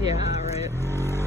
Yeah, right.